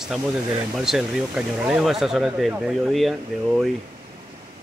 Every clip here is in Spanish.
Estamos desde el embalse del río Cañoralejo a estas horas del mediodía de hoy,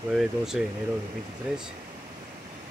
jueves 12 de enero de 2023.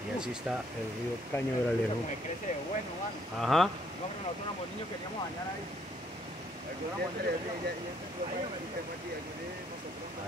Y así está el río Cañoralejo. Ajá.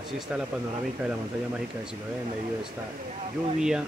Así está la panorámica de la montaña mágica de Siloé en medio de esta lluvia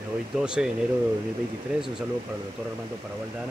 de hoy 12 de enero de 2023. Un saludo para el doctor Armando Paravaldana.